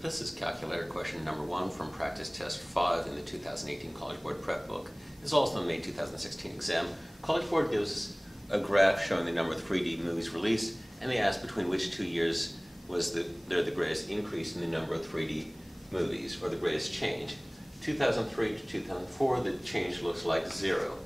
This is calculator question number one from practice test five in the 2018 College Board prep book. It's also the May 2016 exam. College Board gives a graph showing the number of 3D movies released, and they ask between which two years was the, there the greatest increase in the number of 3D movies, or the greatest change. 2003 to 2004, the change looks like zero.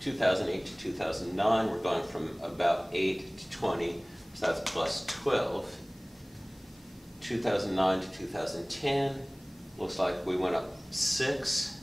2008 to 2009, we're going from about 8 to 20, so that's plus 12. 2009 to 2010, looks like we went up six.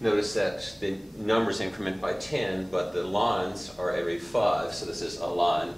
Notice that the numbers increment by 10, but the lines are every five, so this is a line,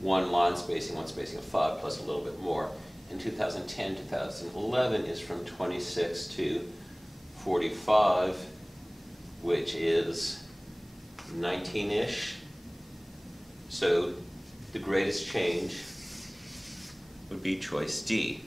one line spacing, one spacing of five, plus a little bit more. In 2010, 2011 is from 26 to 45, which is 19-ish. So the greatest change be choice D.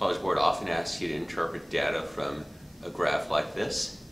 College Board often asks you to interpret data from a graph like this.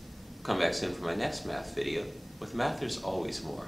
Come back soon for my next math video. With math, there's always more.